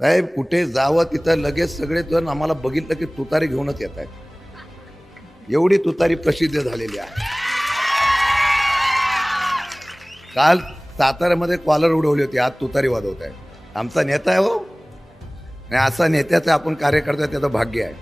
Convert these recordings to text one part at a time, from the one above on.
साहेब कुठे जावं तिथं लगेच सगळे जण आम्हाला बघितलं की तुतारी घेऊनच येत आहेत. एवढी तुतारी प्रसिद्ध झालेली आहे. काल साताऱ्यामध्ये कॉलर उडवली होती आज तुतारी वाजवत आहे. आमचा नेता आहे हो. आणि असा नेत्याचा आपण कार्यकर्ता त्याचं भाग्य आहे.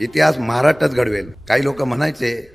इतिहास महाराष्ट्रच घडवेल. काही लोक म्हणायचे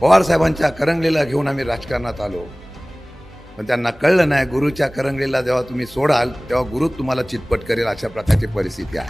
पवार साहेबांच्या करंगलीला घेऊन आम्ही राजकारणात आलो. पण त्यांना कळलं नाही गुरुच्या करंगलीला जेव्हा तुम्ही सोडाल तेव्हा गुरु तुम्हाला चितपट करेल अशा प्रकारची परिस्थिती आहे.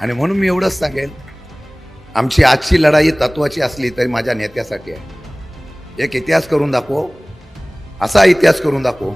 आणि म्हणून मी एवढंच सांगेन आमची आजची लढाई तत्वाची असली तरी माझ्या नेत्यासाठी आहे. एक इतिहास करून दाखव असा इतिहास करून दाखव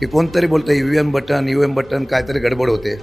की कोणतरी बोलतं U M button U M button काहीतरी गडबड होते.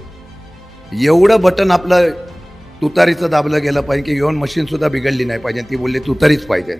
एवढं बटन आपलं तुतारीचं दाबलं गेलं पाहिजे की यू मशीन मशीनसुद्धा बिघडली नाही पाहिजे ती बोलली तुतारीच पाहिजे.